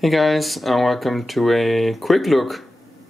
Hey guys, and welcome to a quick look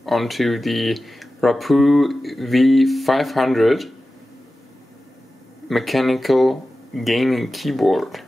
onto the Rapoo V500 mechanical gaming keyboard.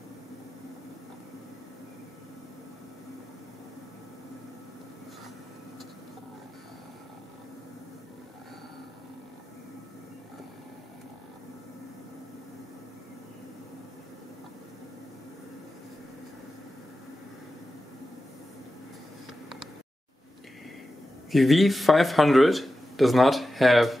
The V500 does not have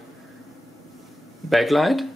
backlight,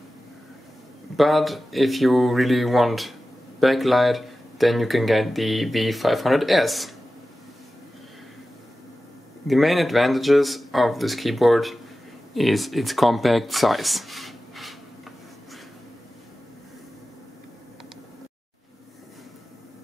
but if you really want backlight, then you can get the V500S. The main advantages of this keyboard is its compact size.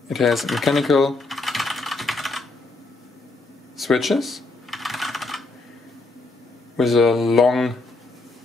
It has mechanical switches with a long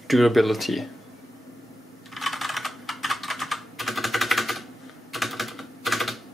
durability.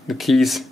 The keys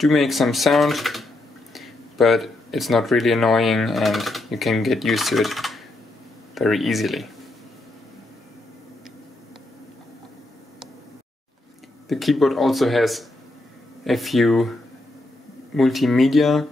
do make some sound, but it's not really annoying and you can get used to it very easily. The keyboard also has a few multimedia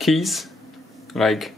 keys like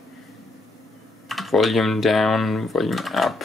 volume down, volume up,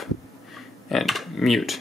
and mute.